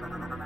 no, no, no, no.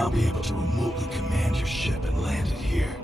Now be able to remotely command your ship and land it here.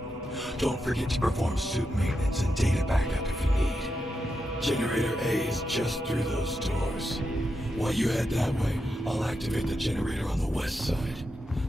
Don't forget to perform suit maintenance and data backup if you need. Generator A is just through those doors. While you head that way, I'll activate the generator on the west side.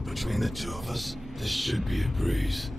Between the two of us, this should be a breeze.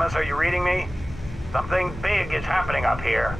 Samus, are you reading me? Something big is happening up here.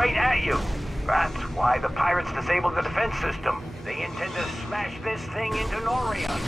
Right at you. That's why the pirates disabled the defense system. They intend to smash this thing into Norion.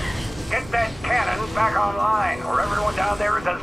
Get that cannon back online, or everyone down there is as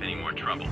any more trouble.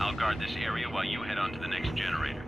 I'll guard this area while you head on to the next generator.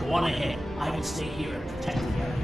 Go on ahead. I will stay here and protect the area.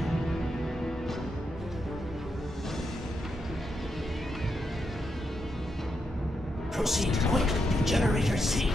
Proceed quickly to Generator C.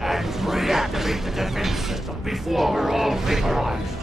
And reactivate the defense system before we're all vaporized.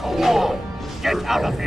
Go on! Get out of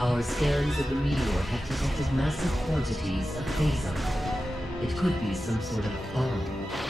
Our scans of the meteor have detected massive quantities of phazon. It could be some sort of bomb.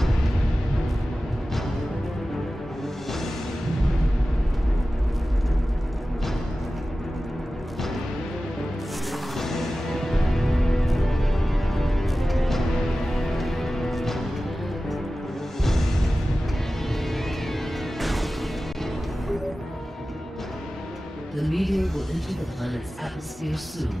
Planet's atmosphere soon.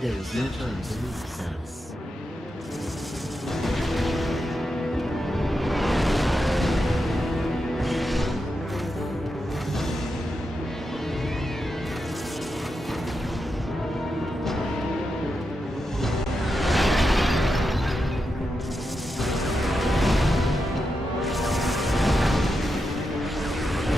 There is no time to lose. Samus,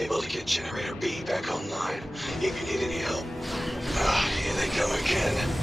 able to get Generator B back online. If you need any help. Ah, here they come again.